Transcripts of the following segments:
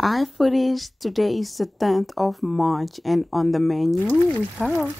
Hi foodies, today is the 10th of March and on the menu we have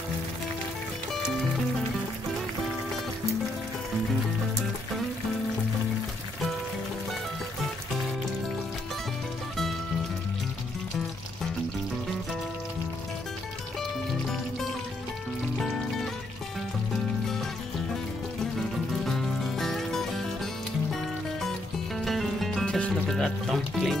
Just look at that dumpling.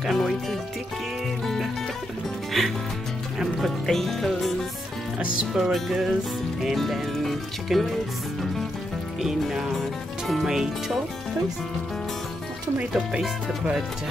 Can't wait to dig in. and potatoes, asparagus, and then chicken wings in uh, tomato paste. Not tomato paste, but uh,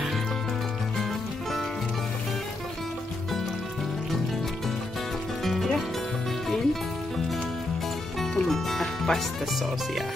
ah, pasta sauce. Yeah,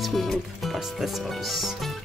smooth pasta sauce.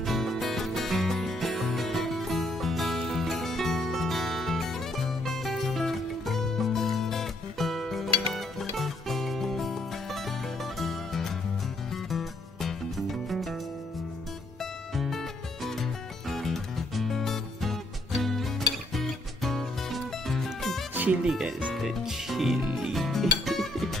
Chili guys. The chili.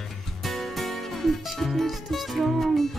The chili is too strong